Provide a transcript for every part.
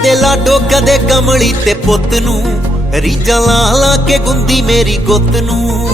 ਕਦੇ ਲਾਡੋ ਕਦੇ ਕਮਲੀ ਤੇ ਪੁੱਤ ਨੂੰ ਰੀਜਾਂ ਲਾ ਲਾ ਕੇ ਗੁੰਦੀ ਮੇਰੀ ਗੁੱਤ ਨੂੰ।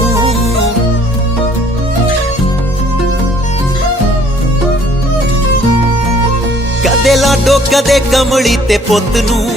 ਕਦੇ ਲਾਡੋ, ਕਦੇ ਕਮਲੀ ਤੇ ਪੁੱਤ ਨੂੰ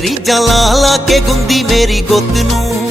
ਰੀਜਾਂ ਲਾ ਲਾ ਕੇ ਗੁੰਦੀ ਮੇਰੀ ਗੁੱਤ ਨੂੰ।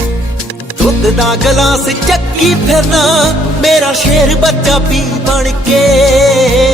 ਦੁੱਧ ਦਾ ਗਲਾਸ ਚੱਕੀ ਫਿਰਨਾ, ਮੇਰਾ ਸ਼ੇਰ ਬੱਚਾ ਪੀ ਬਣ ਕੇ।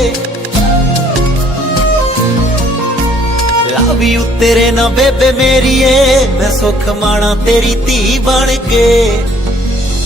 ਤੇਰੇ ਨਾ ਬੇਬੇ ਮੇਰੀਏ, ਮੈਂ ਸੁੱਖ ਮਾਣਾ ਤੇਰੀ ਧੀ ਬਣ ਕੇ।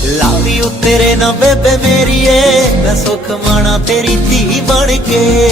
ਲਾਵੀ ਤੇਰੇ ਨਾ ਬੇਬੇ ਮੇਰੀਏ, ਮੈਂ ਸੁੱਖ ਮਾਣਾ ਤੇਰੀ ਧੀ ਬਣ ਕੇ।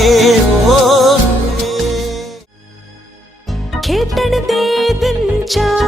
ਓ। ਖੇਡਣ ਦੇ ਦਿਨ ਚਾਰ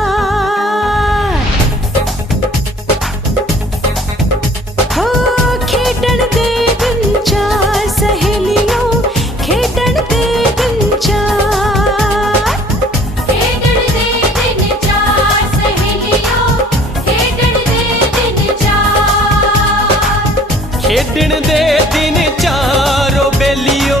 ਖੇਡਣ ਦੇ ਦਿਨ ਚਾਰੋ ਬੇਲੀਓ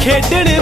ਖੇਡਣ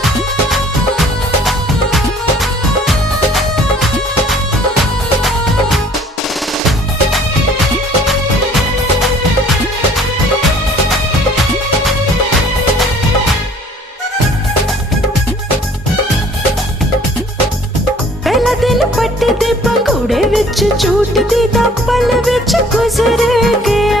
ਵਿੱਚ ਝੂਟਦੀ ਦਾ ਪਲ ਵਿੱਚ ਗੁਜ਼ਰ ਗਿਆ।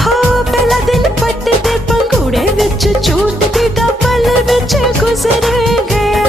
ਹੋ ਪਹਿਲਾ ਦਿਨ ਪੱਟੇ ਦੇ ਪੰਘੂੜੇ ਵਿੱਚ ਝੂਟਦੀ ਦਾ ਪਲ ਵਿੱਚ ਗੁਜ਼ਰ ਗਿਆ।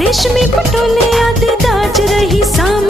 ਰੇਸ਼ਮੀ ਪਟੋਲਿਆਂ ਦੇ ਦਾਜ ਰਹੀ ਸਾਮ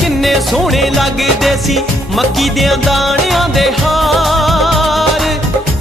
ਕਿੰਨੇ ਸੋਹਣੇ ਲੱਗਦੇ ਸੀ। ਮੱਕੀ ਦੇ ਦਾਣਿਆਂ ਦੇ ਹਾਰ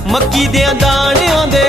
ਮੱਕੀ ਦੇ ਦਾਣਿਆਂ ਦੇ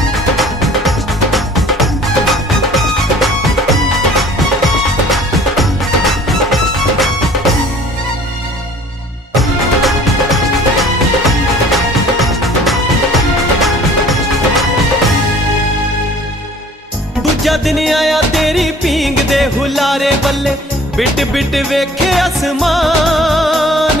ਦਿਨ ਆਇਆ ਤੇਰੀ ਪੀਂਗ ਦੇ ਹੁਲਾਰੇ ਬੱਲੇ। ਬਿਟ ਬਿਟ ਵੇਖੇ ਅਸਮਾਨ।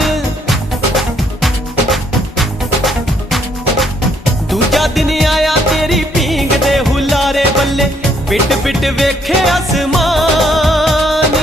ਦੂਜਾ ਦਿਨ ਆਇਆ ਤੇਰੀ ਪੀਂਗ ਦੇ ਹੁਲਾਰੇ ਬੱਲੇ। ਬਿਟ ਬਿਟ ਵੇਖੇ ਅਸਮਾਨ।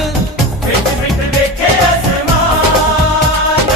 ਬਿਟ ਬਿਟ ਵੇਖੇ ਅਸਮਾਨ।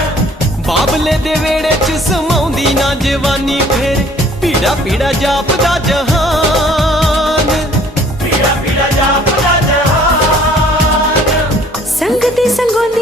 ਬਾਬਲੇ ਦੇ ਵੇੜੇ ਚ ਸਮਾਉਂਦੀ ਨਾ ਜਵਾਨੀ ਫੇਰ। ਪੀੜਾ ਪੀੜਾ ਜਾਪਦਾ ਜਹਾਨ